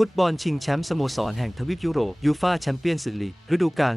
ฟุตบอลชิงแชมป์สโมสรแห่งทวีปยุโรปยูฟาแชมเปี้ยนส์ลีกฤดูกาล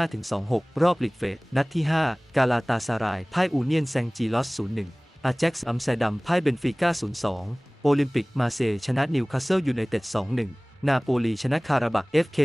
2025-26 รอบลีกเฟส นัดที่ 5 กาลาตาซาราย พ่ายอูเนียนแซงจีลอส 0-1 อาแจ็กซ์อัมสเตอร์ดัม พ่ายเบนฟิก้า 0-2 โอลิมปิกมาเซชนะนิวคาสเซิลยูไนเต็ด 2-1 นาโปลีชนะคาราบัก FK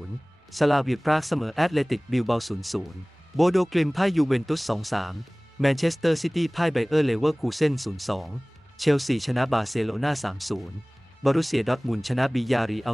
2-0 สลาวีปรากเสมอแอตเลติกบิลเบา 0-0 โบโดกลิมพ่ายยูเวนตุส 2-3 แมนเชสเตอร์ซิตี้พ่ายไบเออร์เลเวอร์คูเซน0-2 เชลซีชนะบาร์เซโลนา 3-0 บรุเซียดอทมุนชนะบียารีเอา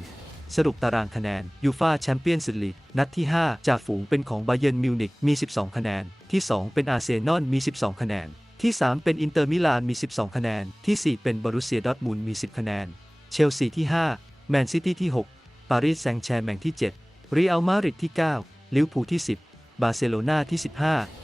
4-0 สรุปตารางคะแนนยูฟาแชมเปี้ยนส์ลีกนัดที่ 5 จากฝูงเป็นของบาเยิร์นมิวนิกมี 12 คะแนน ที่ 2 เป็นอาร์เซนอลมี 12 คะแนน ที่ 3 เป็นอินเตอร์มิลานมี 12 คะแนน ที่ 4 เป็นบรุเซียดอทมุนมี 10 คะแนน เชลซีที่ 5 แมนซิตี้ที่ 6 ปารีสแซงต์แชร์แมงที่ 7 รีอัลมาดริดที่ 9 ลิเวอร์พูลที่ 10 บาร์เซโลนาที่ 15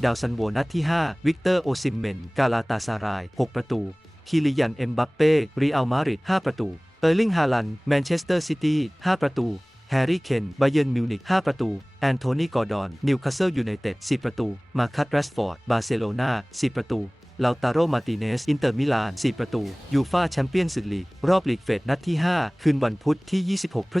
ดาวซันโวนัดที่ 5 วิกเตอร์โอซิมเมน กาลาตาซาราย 6 ประตูคิริยัน เอ็มบัปเป้ รีอัลมาดริด 5 ประตู เออร์ลิง ฮาลัน แมนเชสเตอร์ซิตี้ 5 ประตู แฮร์รี่ เคนบาเยิร์นมิวนิก 5 ประตู แอนโทนี กอร์ดอน นิวคาสเซิล ยูไนเต็ด4ประตู มาคัตแรสฟอร์ด บาร์เซโลนา4ประตู ลาตาโร มาติเนส อินเตอร์มิลาน 4 ประตู ยูฟาแชมเปี้ยนส์ลีก รอบลีกเฟสนัดที่ 5 คืนวันพุธที่ 26 พฤ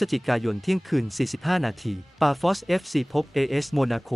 ศจิกายน เที่ยงคืน 45 นาที ปาฟอส FC พบ AS โมนาโก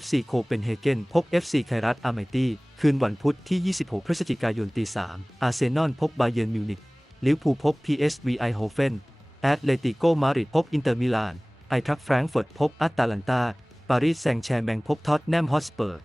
FC โคเปนเฮเกนพบ FC ไครัตอาร์ไมตี้ คืนวันพุธที่ 26 พฤศจิกายนตี3อาร์เซนอลพบบาเยิร์นมิวนิกลิวพูพบ PSV ไอโฮเฟนแอตเลติโกมาดริดพบอินเตอร์มิลาน ไอทรัคแฟรงก์เฟิร์ตพบอัตตาลันตา ปารีสแซงแชร์แมงพบท็อตแนมฮอสเปอร์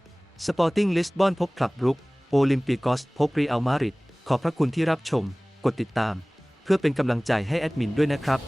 สปอร์ติ้งลิสบอนพบคลับรุกโอลิมปิกอสพบรีอัลมาดริดขอบพระคุณที่รับชม กดติดตาม เพื่อเป็นกำลังใจให้แอดมินด้วยนะครับ